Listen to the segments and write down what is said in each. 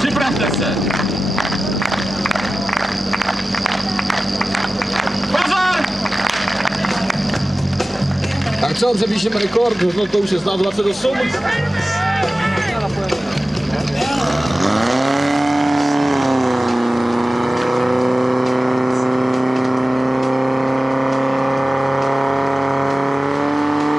Připravte se. Pozor! Tak co, přepíšeme rekord, no to už je snad 28.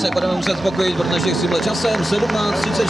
se budeme muset spokojit, protože jsme časem 17.34.